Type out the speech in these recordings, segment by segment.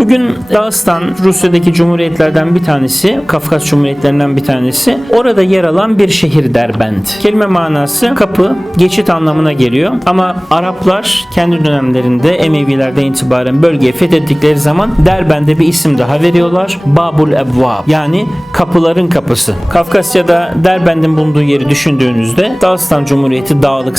Bugün Dağıstan Rusya'daki cumhuriyetlerden bir tanesi, Kafkas cumhuriyetlerinden bir tanesi. Orada yer alan bir şehir Derbent. Kelime manası kapı, geçit anlamına geliyor. Ama Araplar kendi dönemlerinde Emevilerden itibaren bölgeyi fethettikleri zaman Derbent'e bir isim daha veriyorlar. Babul Ebvab yani kapıların kapısı. Kafkasya'da Derbent'in bulunduğu yeri düşündüğünüzde Dağıstan Cumhuriyeti dağlık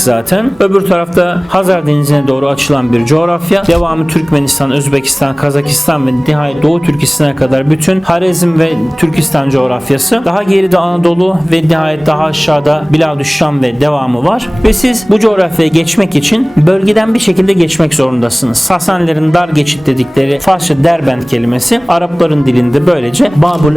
zaten. Öbür tarafta Hazar Denizi'ne doğru açılan bir coğrafya. Devamı Türkmenistan, Özbekistan, Kazakistan ve nihayet Doğu Türkistan'a kadar bütün Harezm ve Türkistan coğrafyası. Daha geride Anadolu ve nihayet daha aşağıda Biladüs-Şam ve devamı var. Ve siz bu coğrafyaya geçmek için bölgeden bir şekilde geçmek zorundasınız. Sasanilerin dar geçit dedikleri Farsça Derbent kelimesi Arapların dilinde böylece Babul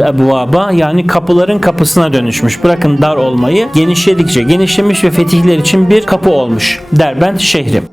Ebvaba yani kapıların kapısına dönüşmüş. Bırakın dar olmayı genişledikçe genişlemiş ve fetihler için bir kapı olmuş. Derbent şehri.